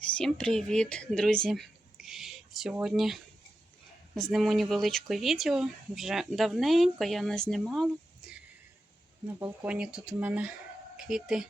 Всім привіт, друзі! Сьогодні зніму невеличке відео. Вже давненько я не знімала. На балконі тут у мене квіти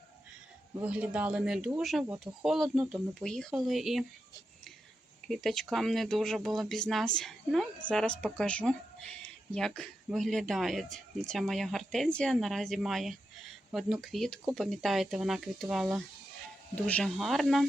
виглядали не дуже, от холодно, то ми поїхали і квіточкам не дуже було без нас. Ну, зараз покажу, як виглядають. Ця моя гортензія наразі має одну квітку. Пам'ятаєте, вона квітувала дуже гарно.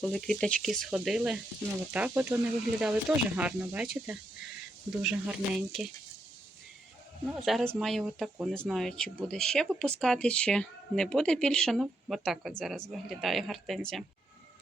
Коли квіточки сходили, ну отак от вони виглядали. Теж гарно, бачите? Дуже гарненькі. Ну, зараз маю отаку. Не знаю, чи буде ще випускати, чи не буде більше. Ну, отак от зараз виглядає гортензія.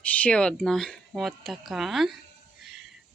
Ще одна от така.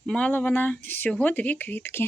Мала вона всього дві квітки.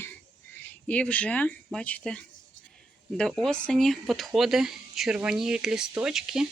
І вже, бачите, до осені підходить, червоніють лісточки,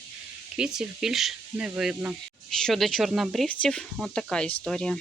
квітів більш не видно. Щодо чорнобрівців, от така історія.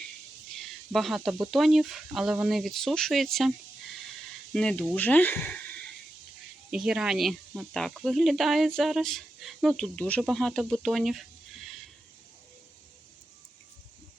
Багато бутонів, але вони відсушуються не дуже. Гірані отак виглядають зараз. Ну, тут дуже багато бутонів.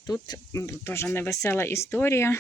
Тут теж невесела історія.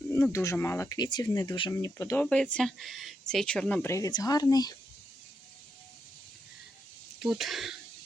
Ну, дуже мало квітів, не дуже мені подобається. Цей чорнобривець гарний. Тут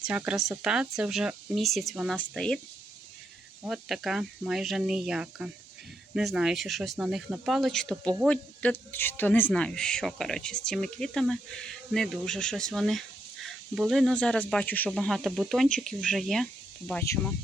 ця красота, це вже місяць вона стоїть. От така майже ніяка. Не знаю, чи щось на них напало, чи то погода, чи то не знаю, що, коротше, з цими квітами. Не дуже щось вони були. Ну, зараз бачу, що багато бутончиків вже є. Побачимо.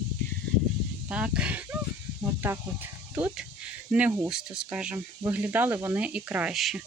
Так, ну, от так от. Тут не густо, скажімо. Виглядали вони і краще.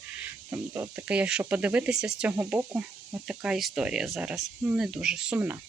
Тобто, таке, якщо подивитися з цього боку, от така історія зараз. Ну, не дуже сумна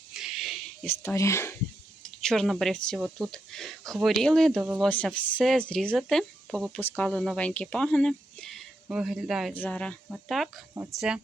історія. Чорнобривці отут хворіли, довелося все зрізати, повипускали новенькі пагани. Виглядають зараз отак. Оце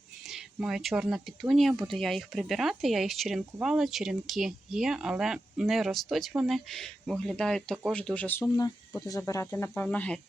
моя чорна пітунія, буду я їх прибирати. Я їх черенкувала, черенки є, але не ростуть вони. Виглядають також дуже сумно. Буду забирати, напевно, геть.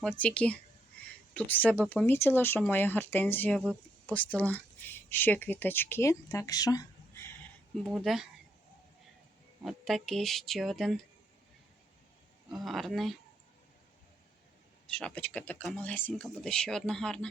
От тільки тут себе помітила, що моя гортензія випустила ще квіточки, так що буде от такий ще один гарний. Шапочка така малесенька, буде ще одна гарна.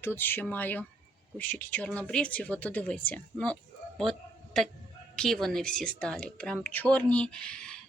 Тут ще маю кущики чорнобрівців, от дивіться. Ну, от такі вони всі стали. Прям чорні,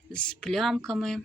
з плямками.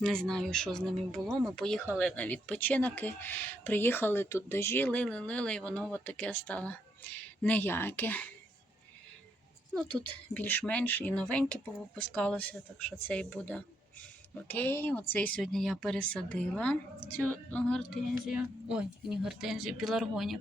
Не знаю, що з ними було. Ми поїхали на відпочинки, приїхали тут дожі, лили, лили, і воно от таке стало неяке. Ну, тут більш-менш і новенькі повипускалося, так що цей буде окей. Оцей сьогодні я пересадила цю гортензію. Ой, не гортензію, піларгонію.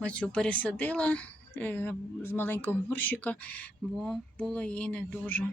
Оцю пересадила е, з маленького горщика, бо було їй не дуже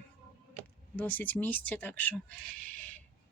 досить місця, так що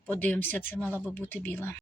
подивимося, це мала би бути біла.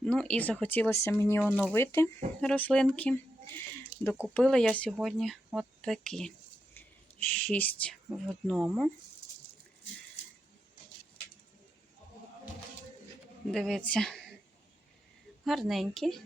Ну і захотілося мені оновити рослинки. Докупила я сьогодні от такі. 6 в одному. Дивіться, гарненькі.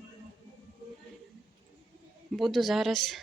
Буду зараз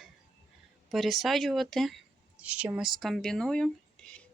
пересаджувати, з чимось скомбіную.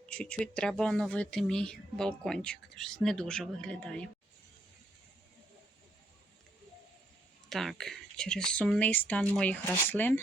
Чуть-чуть треба оновити мій балкончик. Щось не дуже виглядає. Так, через сумний стан моїх рослин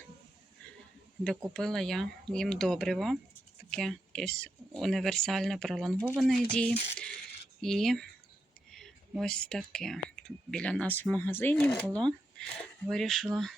докупила я їм добриво. Таке якесь універсальне пролонгованої дії. І ось таке. Тут біля нас в магазині було. Вирішила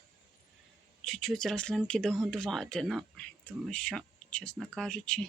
чуть-чуть рослинки догодувати. Ну, тому що, чесно кажучи,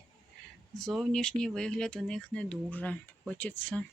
зовнішній вигляд у них не дуже. Хочеться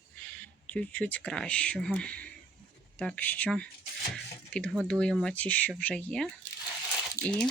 чуть-чуть кращого. Так що підгодуємо ті, що вже є. І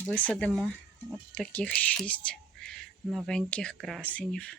висадимо от таких шість новеньких красенів.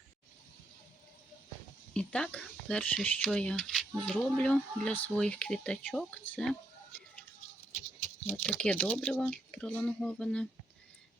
І так, перше, що я зроблю для своїх квіточок, це от таке добриво пролонговане.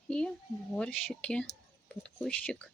І горщики під кущик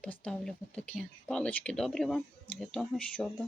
поставлю такі палички добрива для того, щоб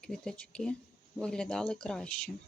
квіточки виглядали краще.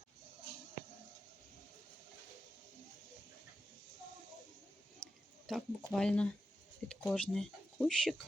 Так, буквально під кожний кущик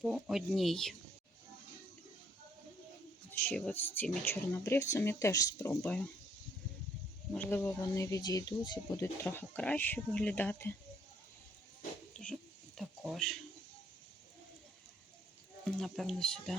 по одній. Ще от з цими чорнобривцями теж спробую. Можливо, вони відійдуть і будуть трохи краще виглядати. Тож також, напевно, сюди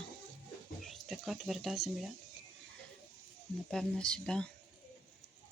щось така тверда земля. Напевно, сюди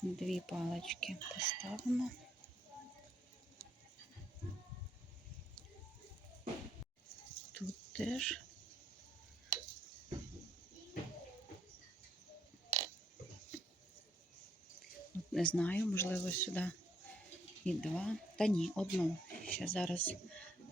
дві палички поставимо. Тут теж. От не знаю, можливо, сюди і два. Та ні, одну. Ще зараз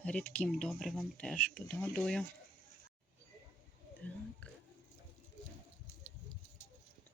рідким добривом теж підгодую. Так.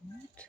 Тут.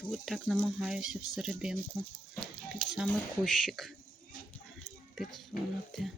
Тут так намагаюся всерединку під саме кущик підсунути.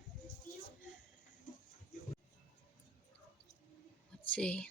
Оцей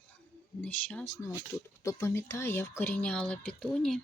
нещасний отут. Хто пам'ятає, я вкоріняла пітуні.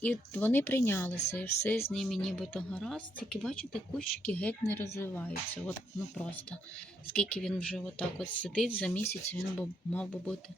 І вони прийнялися, і все з ними нібито гаразд. Тільки бачите, кущики геть не розвиваються. От, ну просто. Скільки він вже отак от сидить за місяць, він мав би бути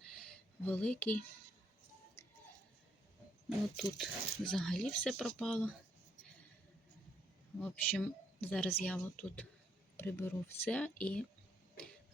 великий. Ну, От тут взагалі все пропало. В общем, зараз я отут приберу все і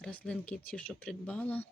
рослинки ті, що придбала,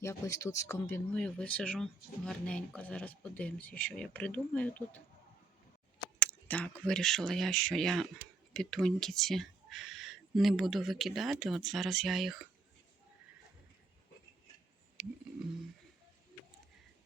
якось тут скомбіную, висажу гарненько. Зараз подивимося, що я придумаю тут. Так, вирішила я, що я пітуньки ці не буду викидати. От зараз я їх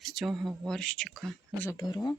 з цього горщика заберу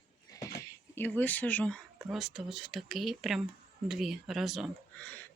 і висажу просто от в такий, прям дві разом.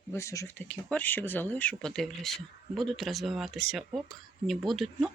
Висажу в такий горщик, залишу, подивлюся. Будуть розвиватися ок, не будуть. Ну,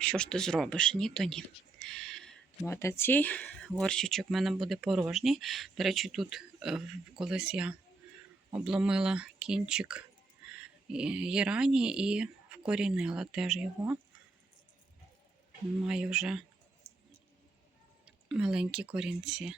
що ж ти зробиш? Ні, то ні. От, а цей горщичок в мене буде порожній. До речі, тут е, колись я обломила кінчик Єрані і вкорінила теж його. Маю вже маленькі корінці.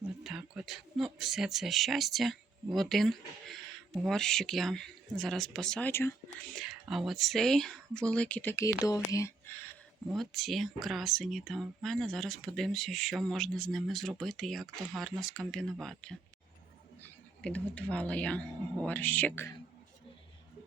От от. Ну, все це щастя в один горщик я зараз посаджу. А оцей великий такий довгий, от ці красені там в мене. Зараз подивимося, що можна з ними зробити, як то гарно скомбінувати. Підготувала я горщик.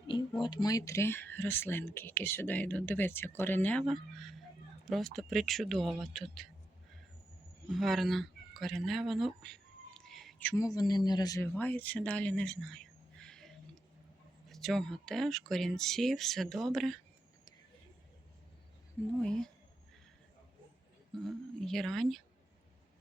І от мої три рослинки, які сюди йдуть. Дивіться, коренева, просто причудова тут. Гарна коренева. Ну, чому вони не розвиваються далі, не знаю. В цього теж корінці, все добре. Ну і е, герань.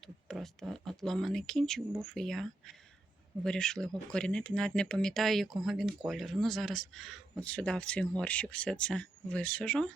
Тут просто отломаний кінчик був, і я вирішила його вкорінити. Навіть не пам'ятаю, якого він кольору. Ну, зараз от сюди, в цей горщик, все це висажу.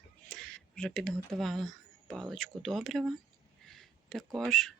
Вже підготувала паличку добрива також.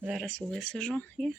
Зараз висажу і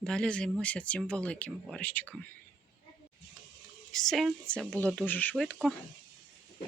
далі займуся цим великим горщиком. Все, це було дуже швидко.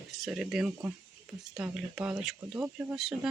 Всерединку поставлю паличку добрива сюди.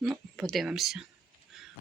Ну, подивимося.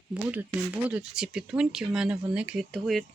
Будуть, не будуть. Ці пітуньки в мене вони квітують.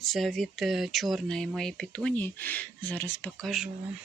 Це від е, чорної моєї пітунії. Зараз покажу вам.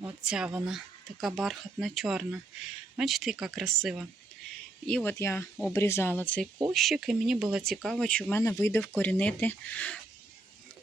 Оця вона, така бархатна чорна. Бачите, яка красива. І от я обрізала цей кущик, і мені було цікаво, чи в мене вийде вкорінити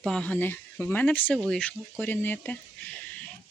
пагани. В мене все вийшло вкорінити.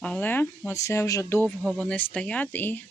Але оце вже довго вони стоять і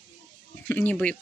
ніби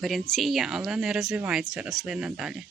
корінці є, але не розвивається рослина далі.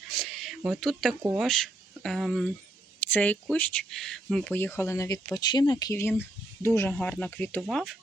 От тут також ем, цей кущ. Ми поїхали на відпочинок, і він дуже гарно квітував.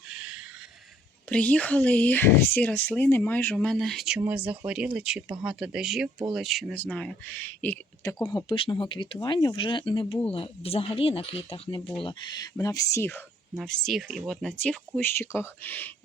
Приїхали і всі рослини майже у мене чомусь захворіли, чи багато дажів було, чи не знаю. І такого пишного квітування вже не було. Взагалі на квітах не було. На всіх, на всіх. І от на цих кущиках,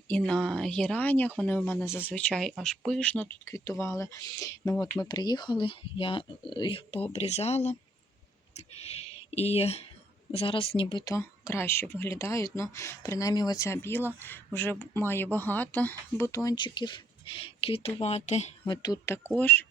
і на гіранях. Вони у мене зазвичай аж пишно тут квітували. Ну от ми приїхали, я їх пообрізала. І зараз нібито краще виглядають. Ну, принаймні оця біла вже має багато бутончиків квітувати. Отут також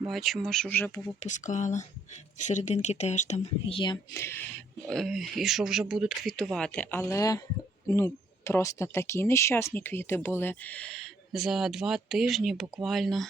бачимо, що вже повипускала. Серединки теж там є. Е, І що вже будуть квітувати. Але ну, просто такі нещасні квіти були за два тижні буквально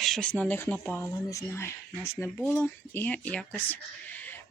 щось на них напало, не знаю. Нас не було і якось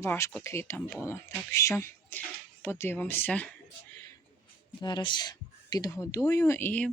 важко квітам було. Так що подивимося. Зараз підгодую і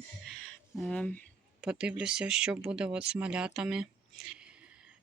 е, подивлюся, що буде от з малятами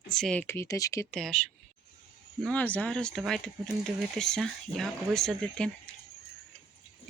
цієї квіточки теж. Ну, а зараз давайте будемо дивитися, як висадити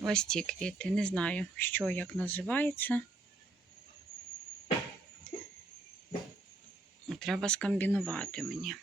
ось ці квіти. Не знаю, що як називається. Треба скомбінувати мені.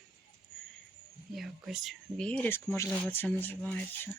Якось віріск, можливо, це називається.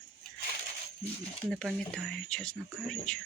Не пам'ятаю, чесно кажучи.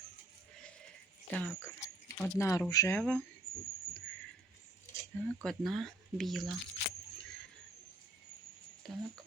Так, одна рожева, так, одна біла. Так.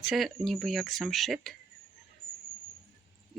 Це ніби як самшит.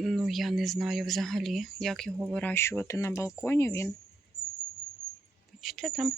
Ну, я не знаю взагалі, як його вирощувати на балконі. Він. Бачите, там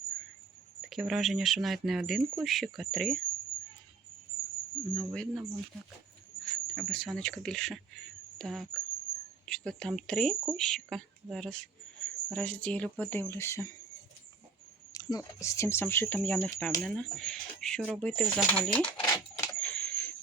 таке враження, що навіть не один кущик, а три. Ну, видно вам так. Треба сонечко більше. Так. Що там три кущика? Зараз розділю, подивлюся. Ну, з цим самшитом я не впевнена, що робити взагалі.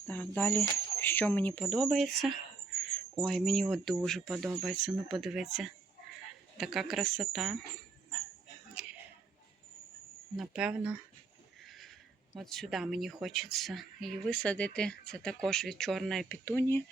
Так, далі, що мені подобається. Ой, мені от дуже подобається. Ну, подивіться, така красота. Напевно, от сюди мені хочеться її висадити. Це також від чорної пітуні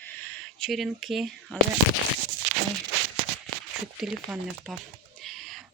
черенки, але ой, чуть телефон не впав.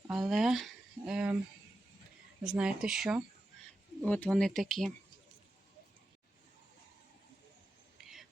Але, е, знаєте що? От вони такі.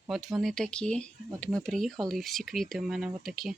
От вони такі. От ми приїхали, і всі квіти у мене отакі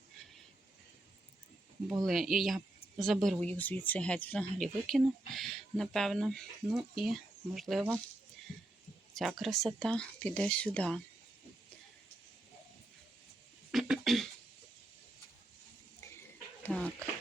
були. І я заберу їх звідси геть взагалі викину, напевно. Ну і, можливо, ця красота піде сюди. Так,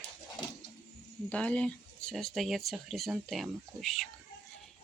далі це, здається, хризантема кущик.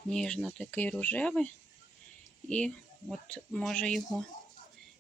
Ніжно такий рожевий. І от може його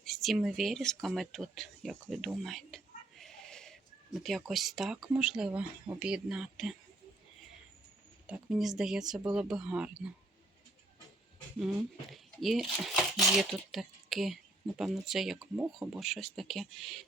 з цими вирізками тут, як ви думаєте, от якось так можливо об'єднати. Так, мені здається, було би гарно. І є тут таке, напевно, це як мох або щось таке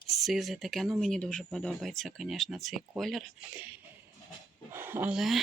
сизе таке. Ну, мені дуже подобається, звісно, цей колір. Але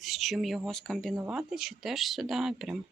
з чим його скомбінувати, чи теж сюди, прям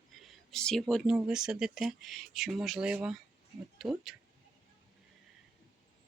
всі в одну висадити, чи, можливо, отут.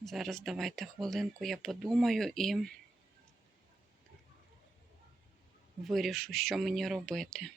Зараз давайте хвилинку я подумаю і вирішу, що мені робити.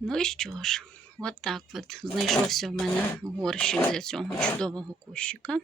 Ну і що ж, от так от знайшовся в мене горщик для цього чудового кущика.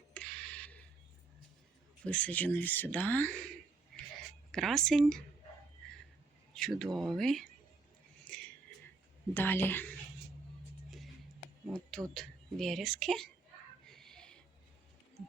Висаджений сюди. Красень. Чудовий. Далі от тут вирізки.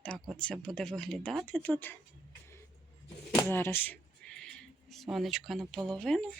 Так оце буде виглядати тут. Зараз сонечко наполовину.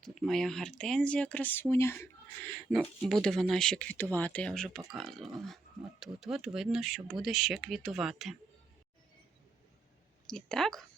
Тут моя гортензія красуня. Ну, буде вона ще квітувати, я вже показувала. От тут от видно, що буде ще квітувати. І так,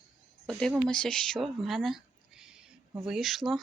подивимося, що в мене вийшло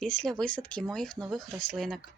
після висадки моїх нових рослинок.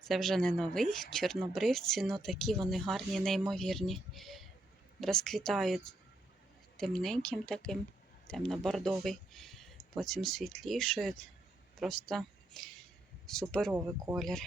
Це вже не новий чорнобривці, але такі вони гарні, неймовірні. Розквітають темненьким таким, темно-бордовий, потім світлішають. Просто суперовий колір.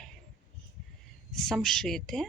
Самшити.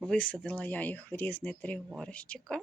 Висадила я їх в різні три горщика.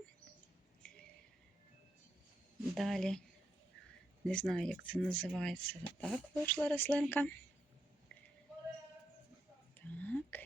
Далі, не знаю, як це називається. Так вийшла рослинка. Так.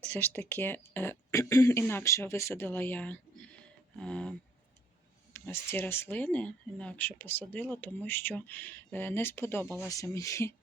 Все ж таки, е, інакше висадила я е ось ці рослини, інакше посадила, тому що е, не сподобалася мені.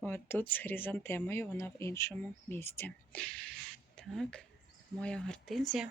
От тут з хризантемою, вона в іншому місці. Так, моя гортензія.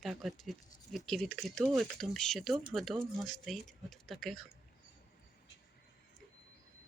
Так от від, від, відквітовує, потім ще довго-довго стоїть от в таких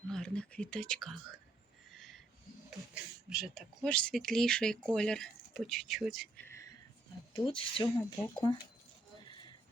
гарних квіточках. Тут вже також світліший колір по чуть-чуть. А тут з цього боку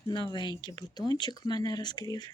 новенький бутончик в мене розквів.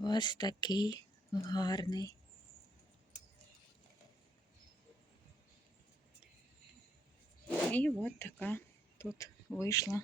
Ось такий гарний. І от така тут вийшла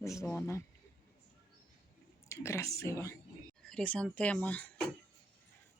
зона. Красива. Хризантема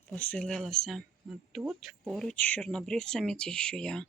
поселилася тут, поруч з чорнобривцями, ті, що я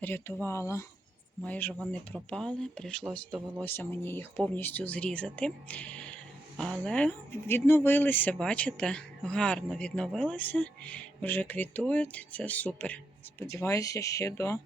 рятувала. Майже вони пропали. Прийшлось, довелося мені їх повністю зрізати. Але відновилися, бачите, гарно відновилися, вже квітують. Це супер. Сподіваюся, ще до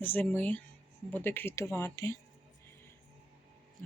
зими буде квітувати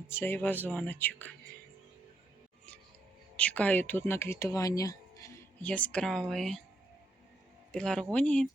цей вазоночок. Чекаю тут на квітування яскравої пеларгонії.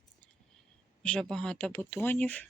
Вже багато бутонів.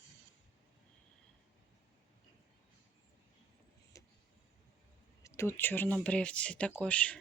Тут чорнобривці також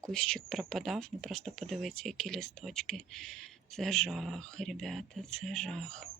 кущик пропадав. Ну просто подивіться, які лісточки. Це жах, ребята, це жах.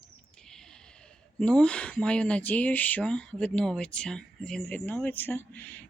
Ну, маю надію, що відновиться. Він відновиться.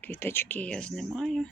Квіточки я знімаю.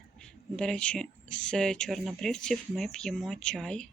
До речі, з чорнобривців ми п'ємо чай.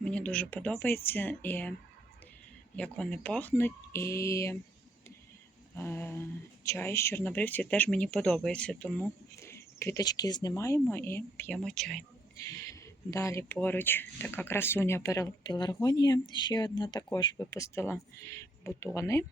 Мені дуже подобається, і як вони пахнуть, і е, чай з чорнобривців теж мені подобається, тому квіточки знімаємо і п'ємо чай. Далі поруч така красуня пеларгонія, ще одна також випустила бутони.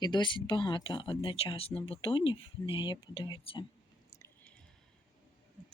І досить багато одночасно бутонів в неї, подивіться.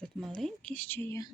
Тут маленькі ще є.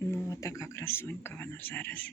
Ну, така красунька вона зараз.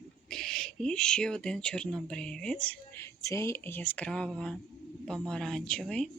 І ще один чорнобривець. Цей яскраво помаранчевий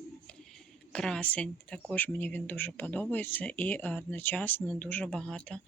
красень. Також мені він дуже подобається і одночасно дуже багато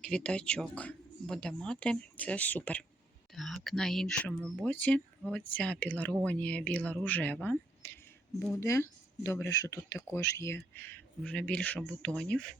квіточок буде мати. Це супер. Так, на іншому боці оця піларгонія біла рожева буде. Добре, що тут також є вже більше бутонів.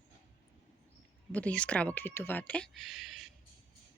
Буде яскраво квітувати.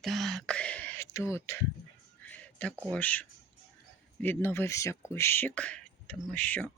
Так, тут також відновився кущик, тому що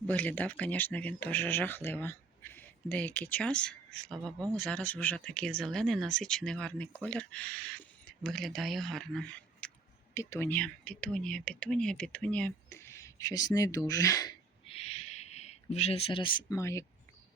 виглядав, звісно, він теж жахливо. Деякий час, слава Богу, зараз вже такий зелений, насичений гарний колір. Виглядає гарно. Пітунія, пітунія, пітунія, пітунія. Щось не дуже. Вже зараз має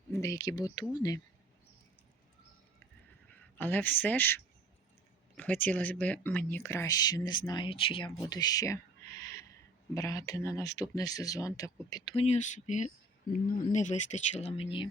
деякі бутони. Але все ж хотілося б мені краще. Не знаю, чи я буду ще брати на наступний сезон таку пітунію собі. Ну, не вистачило мені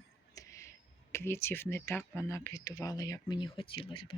квітів, не так вона квітувала, як мені хотілося б.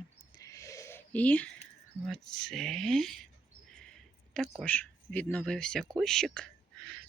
І оце також відновився кущик,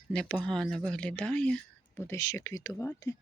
непогано виглядає, буде ще квітувати.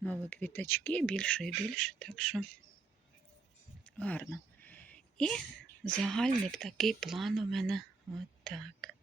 Нові квіточки більше і більше, так що гарно. І загальний такий план у мене отак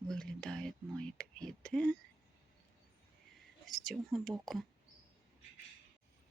виглядають мої квіти з цього боку.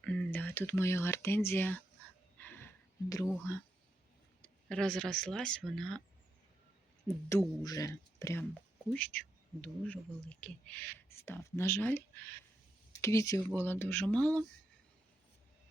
Да, тут моя гортензія друга. Розрослась вона дуже, прям кущ дуже великий став. На жаль, квітів було дуже мало.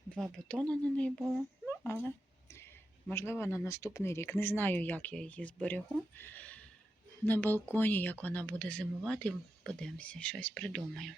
Два бутони на неї було, ну, але, можливо, на наступний рік. Не знаю, як я її зберегу на балконі, як вона буде зимувати. Подивимося, щось придумаю.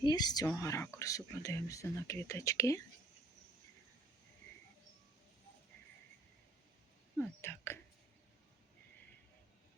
І з цього ракурсу подивимося на квіточки. Отак.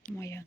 Моя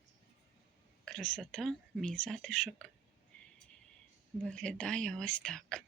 красота, мій затишок виглядає ось так.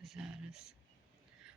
Зараз.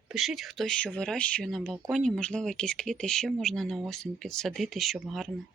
Пишіть, хто що вирощує на балконі. Можливо, якісь квіти ще можна на осінь підсадити, щоб гарно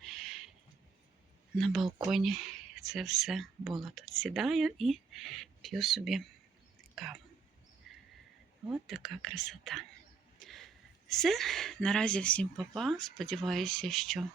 на балконі це все було. Тут сідаю і п'ю собі каву. От така красота. Все, наразі всім папа. Сподіваюся, що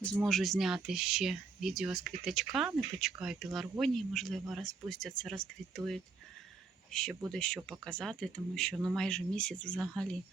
зможу зняти ще відео з квіточками. Почекаю піларгонії, можливо, розпустяться, розквітують. Ще буде що показати, тому що ну, майже місяць взагалі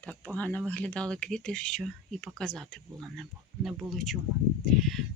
так погано виглядали квіти, що і показати було не було, не було чого.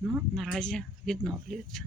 Ну, наразі відновлюються.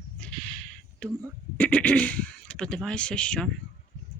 Тому сподіваюся, що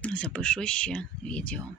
запишу ще відео.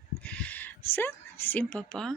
Все, всім папа,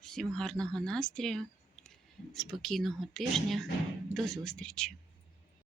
всім гарного настрою, спокійного тижня, до зустрічі!